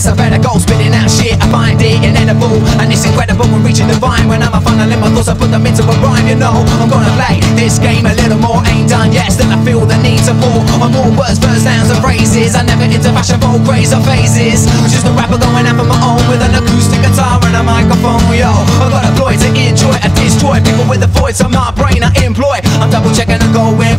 less I better go spitting out shit. I find it inedible And it's incredible. When reaching the vine. When I'm a funneling my thoughts I put them into a rhyme You know. I'm gonna play this game a little more. Ain't done yet still I feel the need to pour. On more words, first sounds and phrases. I never into fashionable craze or phases I'm just a rapper going out for my own With an acoustic guitar and a microphone Yo, I got a ploy to enjoy I destroy people with the voice my brain I employ. I'm double checking and going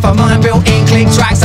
for mine Built-in click tracks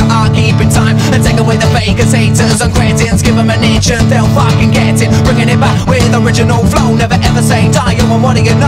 They'll fucking get it Bringing it back with original flow Never ever say die, yo, and what do you know?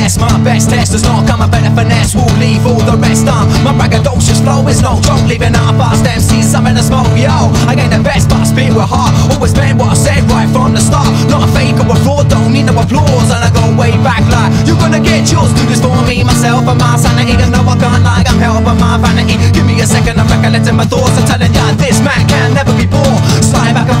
Nevertheless, my best test does not come a better finesse. Will leave all the rest on My braggadocious flow is no joke Leaving out a fast MC, some in the smoke Yo, I ain't the best but I spit with heart. Always meant what I said right from the start. Not a fake or a fraud, don't need no applause. And I go way back like You're gonna get yours? Do this for me, myself and my sanity. Even though I can't like I'm helping my vanity. Give me a second, I'm recollecting my thoughts. I'm telling ya, this man can never be poor. Slide back and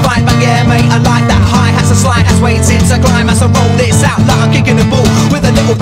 fight back, yeah mate. I like that high has a slight as waiting to climb. As I roll this out like I'm kicking the ball. a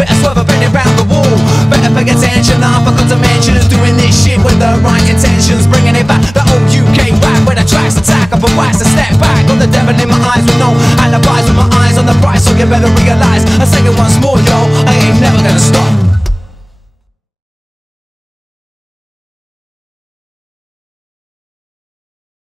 of swerve, I bend it round the wall. Better pay attention, I forgot to mention Is doing this shit with the right intentions. Bringing it back, the old UK rap Where the tracks attack, up a wise to step back. Got the devil in my eyes with no alibis With my eyes on the prize, so you better realize. I say it once more, yo